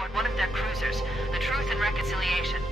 aboard one of their cruisers, the Truth and Reconciliation.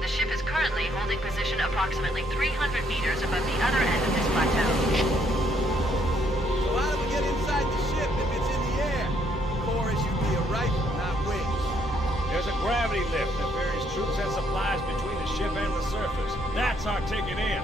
The ship is currently holding position approximately 300 meters above the other end of this plateau. So how do we get inside the ship if it's in the air? Core is usually a rifle, not wings. There's a gravity lift that ferries troops and supplies between the ship and the surface. That's our ticket in.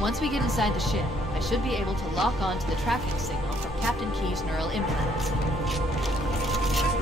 Once we get inside the ship, I should be able to lock on to the tracking signal from Captain Keyes' neural implants.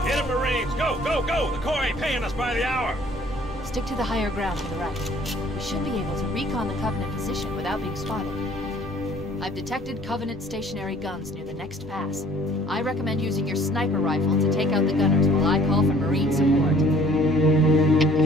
Hit 'em, Marines! Go, go, go! The Corps ain't paying us by the hour! Stick to the higher ground to the right. We should be able to recon the Covenant position without being spotted. I've detected Covenant stationary guns near the next pass. I recommend using your sniper rifle to take out the gunners while I call for Marine support.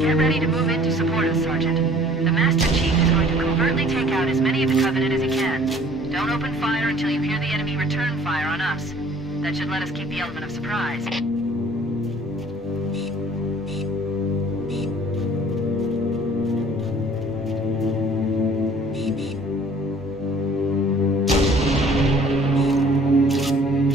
Get ready to move in to support us, Sergeant. The Master Chief is going to covertly take out as many of the Covenant as he can. Don't open fire until you hear the enemy return fire on us. That should let us keep the element of surprise.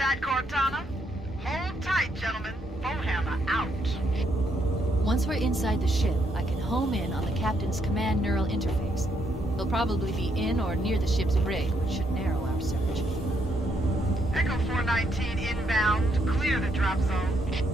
that, Cortana? Hold tight, gentlemen. Foehammer out. Once we're inside the ship, I can home in on the captain's command neural interface. They'll probably be in or near the ship's brig, which should narrow our search. Echo 419 inbound. Clear the drop zone.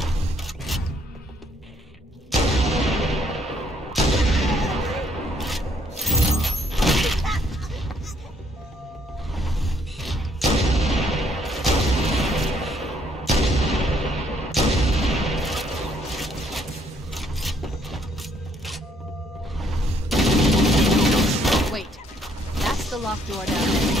lock door down.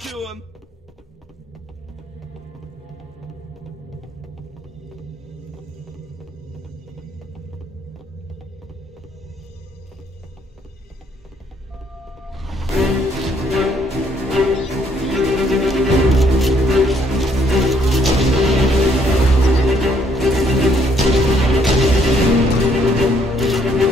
kill him.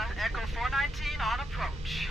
Echo 419 on approach.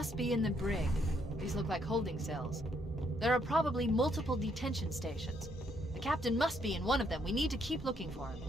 Must be in the brig. These look like holding cells. There are probably multiple detention stations. The captain must be in one of them. We need to keep looking for him.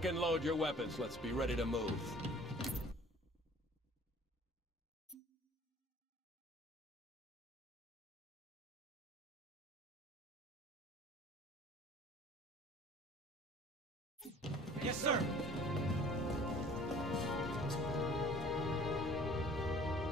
Lock and load your weapons. Let's be ready to move. Yes, sir.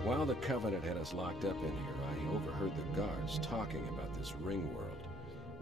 While the Covenant had us locked up in here, I overheard the guards talking about this ring world.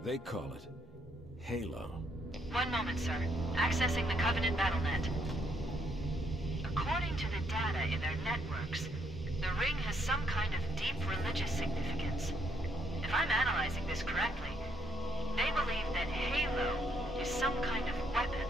They call it Halo. One moment, sir. Accessing the Covenant BattleNet. According to the data in their networks, the ring has some kind of deep religious significance. If I'm analyzing this correctly, they believe that Halo is some kind of weapon,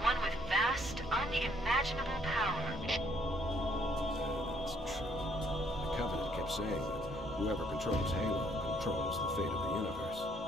one with vast, unimaginable power. That's true. The Covenant kept saying that whoever controls Halo controls the fate of the universe.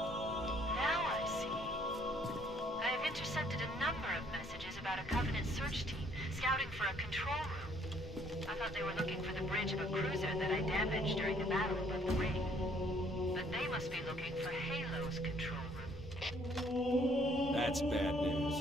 Thought they were looking for the bridge of a cruiser that I damaged during the battle above the ring. But they must be looking for Halo's control room. That's bad news.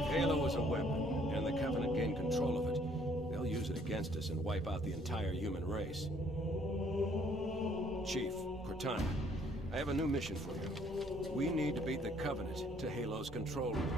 If Halo was a weapon, and the Covenant gained control of it, they'll use it against us and wipe out the entire human race. Chief, Cortana, I have a new mission for you. We need to beat the Covenant to Halo's control room.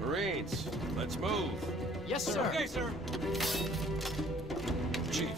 Marines, let's move! Yes, sir. Okay, sir. Chief,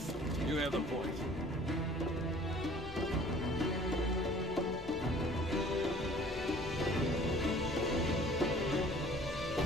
you have the point.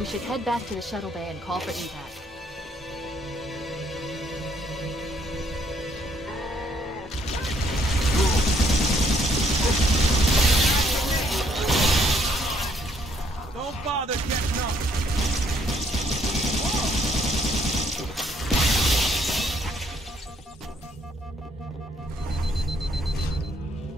We should head back to the shuttle bay and call for impact.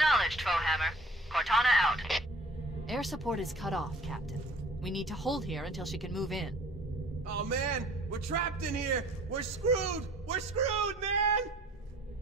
Acknowledged, Foehammer. Cortana out. Air support is cut off, Captain. We need to hold here until she can move in. Oh man, we're trapped in here. We're screwed. We're screwed, man.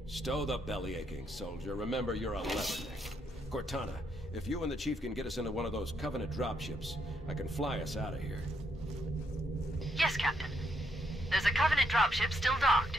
Stow the belly aching, soldier. Remember, you're a leatherneck. Cortana, if you and the chief can get us into one of those Covenant dropships, I can fly us out of here. Yes, Captain. There's a Covenant dropship still docked.